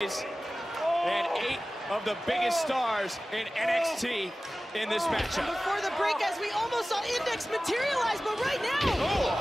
and eight of the biggest stars in NXT in this matchup. Before the break, as we almost saw Index materialize, but right now, Oh,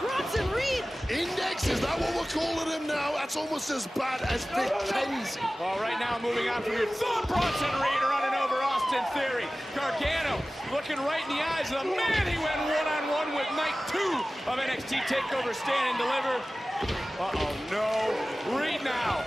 Bronson Reed, Index, is that what we're calling him now? That's almost as bad as Vic Kenzie. well, right now moving on from your thought, Bronson Reed running over Austin Theory. Gargano looking right in the eyes of the man he went one-on-one with night two of NXT TakeOver Stand and Deliver. Uh-oh, no. Reed now.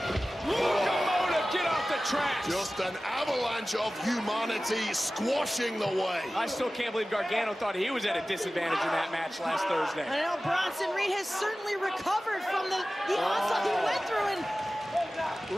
Locomotive, get off the tracks. Just an avalanche of humanity squashing the way. I still can't believe Gargano thought he was at a disadvantage in that match last Thursday. I know Bronson Reed has certainly recovered from the, the onslaught he went through, and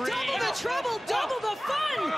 double the trouble, double the fun.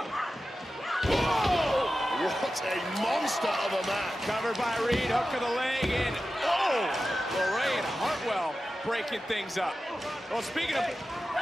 What a monster of a man. Covered by Reed, hook of the leg, and oh, Lorraine Hartwell breaking things up. Well, speaking of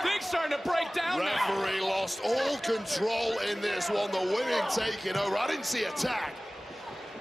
things starting to break down now. Referee lost all control in this one. The women taking over. I didn't see a tag.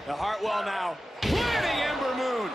The Hartwell now planning Ember Moon.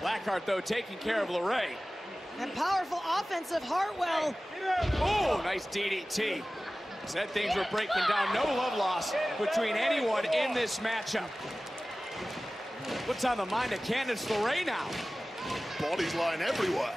Blackheart, though, taking care of Lorraine. And powerful offensive Hartwell. Oh, nice DDT. Said things were breaking down. No love lost between anyone in this matchup. What's on the mind of Candice LeRae now? Bodies lying everywhere.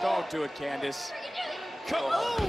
Don't do it, Candice. Come on.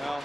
Well,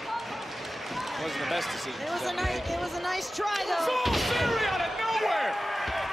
wasn't the best to see. It was a nice, it was a nice try though. Full theory out of nowhere.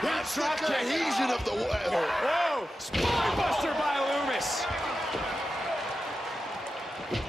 That's the cohesion of the... Whoa! Spinebuster by Lumis.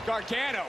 Gargano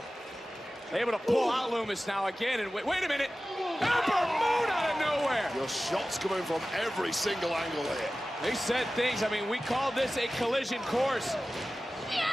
able to pull out Lumis now again. And wait, wait a minute. Ember Moon out of nowhere. Your shots coming from every single angle here. They said things. I mean, we called this a collision course.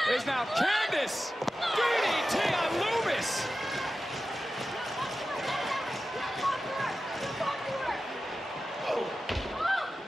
There's now Candice. DDT on Lumis.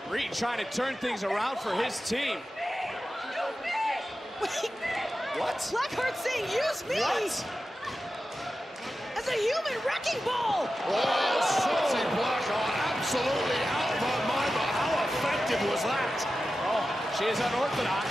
Reed trying to turn things around for his team. What? Blackheart saying, use me What? As a human wrecking ball. Oh, Shotzi Blackheart absolutely out of her mind, but how effective was that? Oh, she is unorthodox.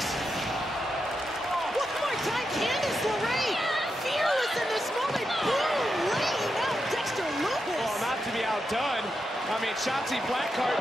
One more time, Candice LeRae, fearless in this moment. Boom, laying out Dexter Lumis. Well, not to be outdone. I mean, Shotzi Blackheart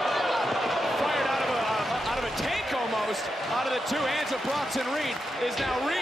fired out of a uh, out of a tank almost. Out of the two hands of Bronson Reed is now Reed.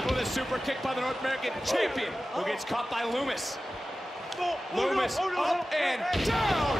Go looking to fly. Caught with a super kick by the North American champion, who gets caught by Lumis. Lumis up and down.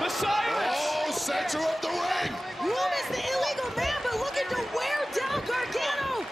The silence. Oh, center of the ring. Lumis, the illegal man, but looking to wear down Gargano.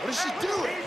What is she doing?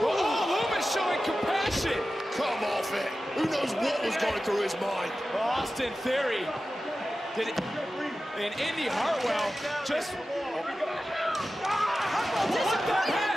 Oh, Lumis showing compassion. Come off it. Who knows what was going through his mind? Austin Theory. Did it, and Indi Hartwell just what the heck?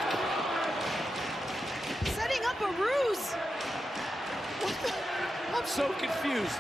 setting up a ruse. I'm so confused.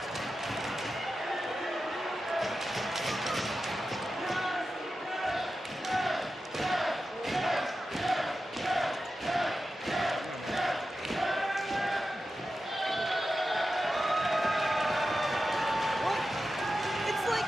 It's like,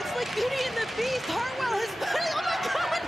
it's like Beauty and the Beast. Hartwell has finally, oh my God,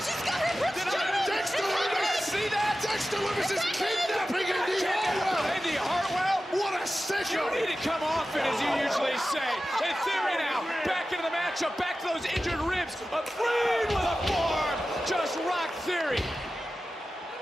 she's got her Prince Did I- Charming. Dexter It's Lumis! See that? Dexter Lumis is kidnapping Indi Hartwell. Indi Hartwell? What a You need to come off it, as you usually say. And Theory now, back into the matchup, back to those injured ribs. A Reed with a forearm, just rock Theory.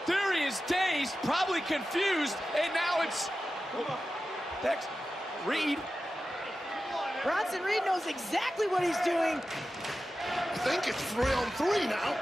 Theory is dazed, probably confused, and now it's Dex Reed. Bronson Reed knows exactly what he's doing. I think it's three on three now.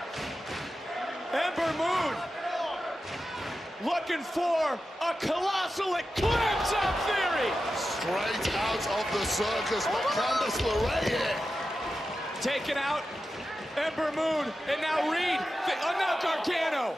Ember Moon looking for a colossal eclipse on Theory. Straight out of the circus, but Candice LeRae here. Taken out Ember Moon, and now Reed. Oh, now Gargano.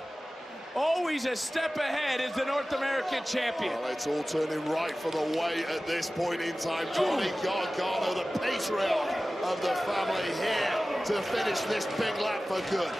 always a step ahead is the North American champion. Well, it's all turning right for the way at this point in time. Johnny Gargano, the patriarch of the family here to finish this big lap for good.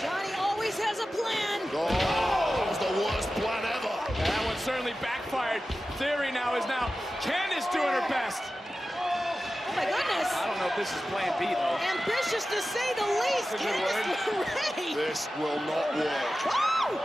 Johnny always has a plan. Oh, that was the worst plan ever. And that one certainly backfired. Theory now is now Candice doing her best. Oh my goodness. I don't know if this is plan B though. Ambitious to say the least. That's a good Candice LeRae. This will not work. Woo!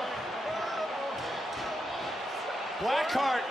Blackheart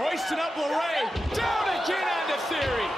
hoisting up LeRae. Down again on the Theory.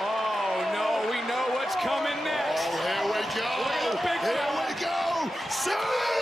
Oh no, we know what's coming next. Oh, here we go. Look at the big here fella. we go. Tsunami!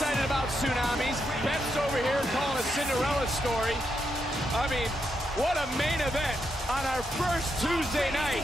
Excited about tsunamis. Beth's over here calling a Cinderella story. I mean, what a main event on our first Tuesday night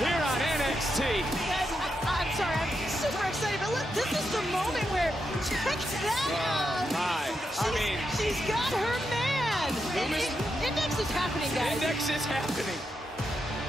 here on NXT. Guys, I, I'm sorry, I'm super excited, but look, this is the moment where, check that out. Oh, my, I mean, she's got her man. Lumis- In- Index is happening, guys. index is happening.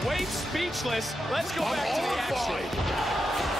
Wade's speechless. Let's go I'm back to the action. horrified.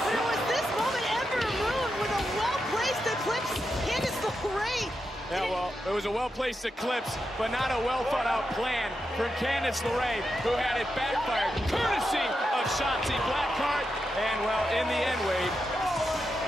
Yeah, well, it was a well-placed eclipse, but not a well-thought-out plan from Candice LeRae, who had it backfired, courtesy of Shotzi Blackheart. And, well, in the end, Wade,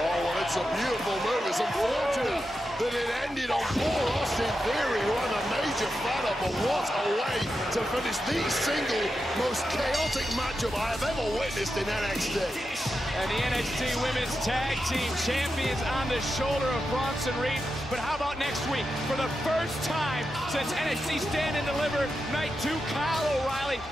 Oh, well, it's a beautiful move. It's unfortunate that it ended on poor Austin Theory, who I'm a major of, but what a way to finish the single most chaotic matchup I have ever witnessed in NXT. And the NXT Women's Tag Team Champions on the shoulder of Bronson Reed. But how about next week? For the first time since NXT Stand and Deliver Night 2, Kyle O'Reilly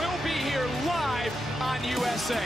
will be here live on USA.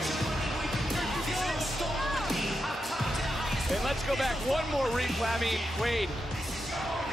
And let's go back one more replay. I mean, Wade,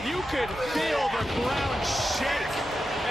you could feel the ground shake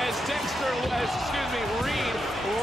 as Dexter, as, excuse me, Reed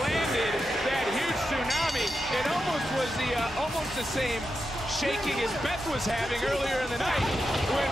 landed that huge tsunami. It almost was the uh, almost the same shaking as Beth was having earlier in the night when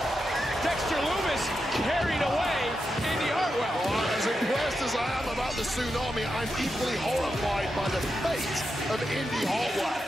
Dexter Lumis carried away Indi Hartwell. Well, as impressed as I am about the tsunami, I'm equally horrified by the fate of Indi Hartwell.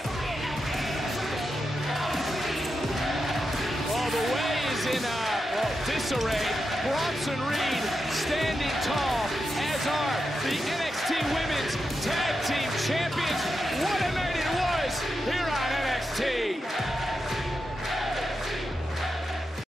Well, the way disarray. Bronson Reed standing tall, as are the NXT Women's Tag Team Champions.